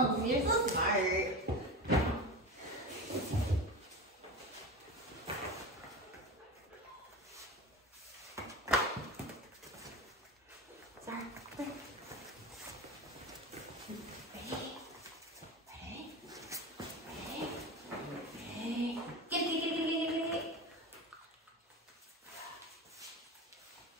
Oh, you're so smart.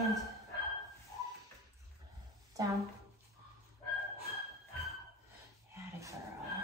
Stand. Down. Atta girl.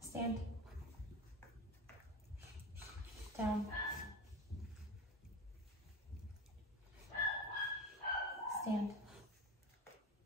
Stand. Down. Stand.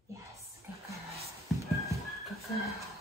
Yes, good girl. Good girl.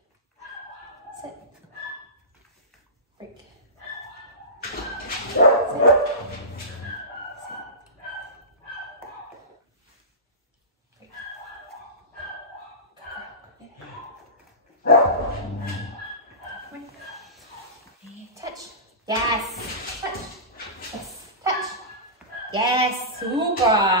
Yes. Super.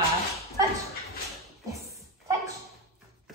Yes. Touch.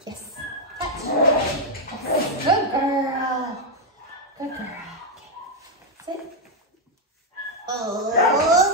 Yes. Touch. Yes. Good girl. Good girl. Okay. Sit. Oh,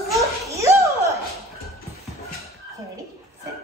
so cute. Okay, ready? Sit.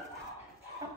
Up.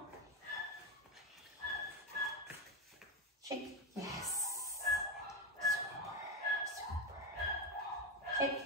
Shake. Yes. Super, super. Shake.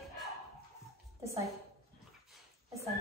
This side. This side.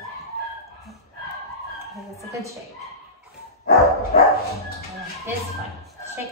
Okay, that's a good shake. Alright, this one. Shake.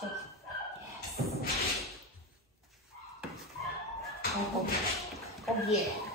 Shake. Yes. Oh, oh, oh yeah.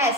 Yes.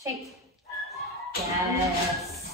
Shake. Yes.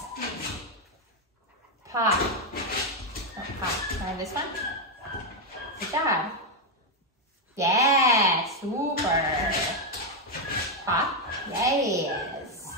Pop. No, pop. Try this one. Good job. Yes. Super. Pop. Yes.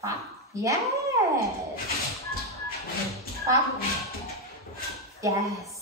Pop. Yes. Pop. Yes.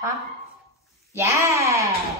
Pop. Yes.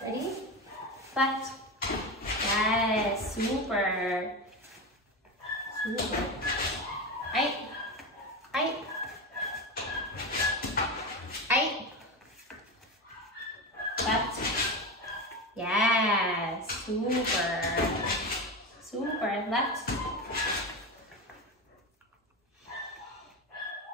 Ready? Left. Yes, super. Super.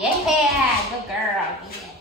Yeah. Good girl. Yeah.